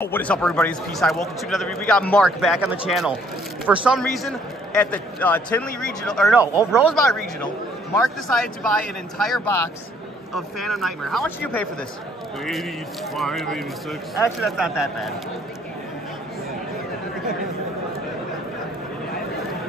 What is up, everybody? It's Peace. I welcome to another video. We got Mark back on the channel. For some reason, at the uh, Tinley Regional, or no, oh, Rosemont Regional, Mark decided to buy an entire box of Phantom Nightmare. How much did you pay for this? 85, 86. Actually, that's not that bad.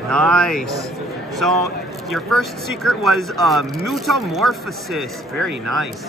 Nice. So, your first secret was uh, Mutamorphosis. Very nice.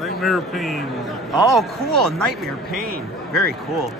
Nightmare Pain. Oh, cool. Nightmare Pain. Very cool.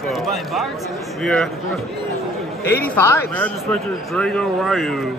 So, Buying boxes? yeah. 85. Magic Spectre Drago Ryu.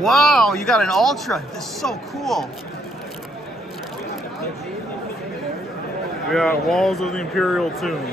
Wow, you got an Ultra. This is so cool. We got Walls of the Imperial Tomb.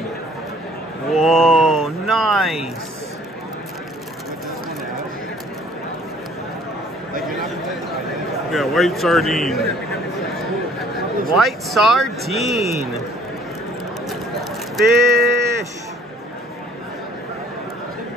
Whoa, nice. Yeah, White Sardine. White sardine. Fish.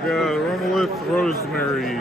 Yeah, Romalith Rosemary.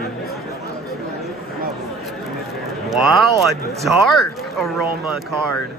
Wow, a dark aroma card.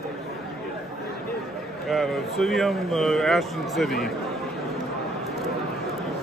Yeah, the Obsidian, the Ashened City.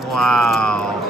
Wow.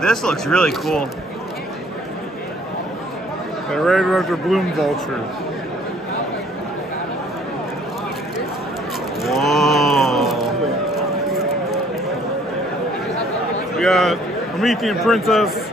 This looks really cool. The Raidraptor Bloom Vulture. Whoa. We got Promethean Princess.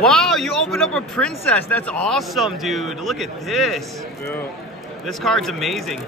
Wow, you opened up a princess. That's awesome, dude. Look at this. Yeah. This card's amazing. We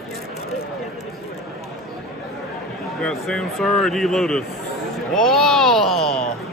got Samsara D Lotus. Whoa.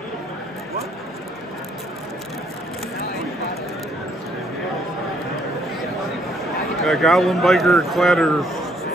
Got Goblin Biker Clatter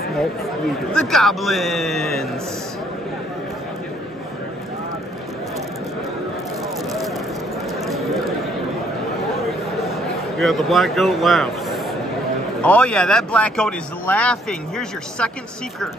Smoke. The goblins. Yeah, the Black Goat Laughs. Oh yeah, that black goat is laughing. Here's your second seeker.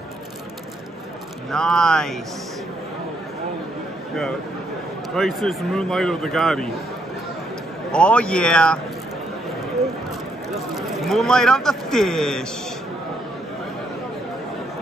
Nice. Yeah. Psiics Moonlight of the Ghoti. Oh yeah. Moonlight of the fish.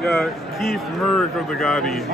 Yeah, Keith Murrick of the Ghoti.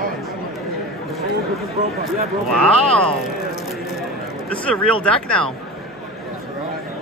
Wow. This is a real deck now.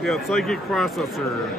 Yeah, Psychic Processor.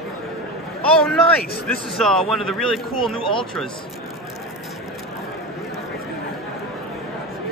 Oh nice. This is uh, one of the really cool new ultras.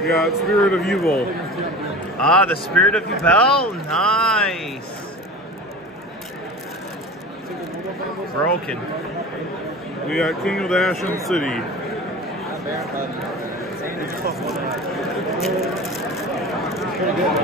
Yeah, Spirit of Evil. Ah, the spirit of Yubel. Nice. Broken. We got King of the Ashen City.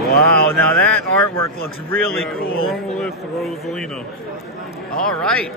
Wow, now that artwork looks really got cool. Romalith Rosalina. All right.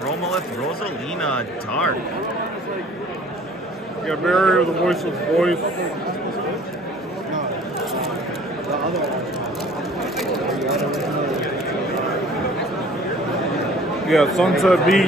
Romalith Rosalina Dark. Got Barrier of the Voiceless Voice. We got Sunset. We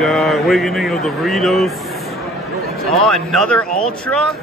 got Awakening of the Burritos. Oh, another Ultra?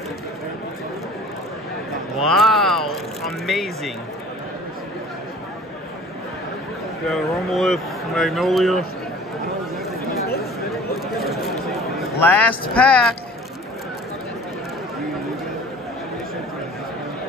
Wow, amazing. Got Romalith Magnolia. Last pack.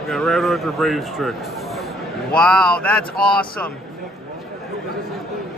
We got Raidraptor Brave Strix. Wow, that's awesome.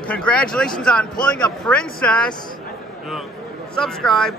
Congratulations on pulling a princess. Yeah. Subscribe.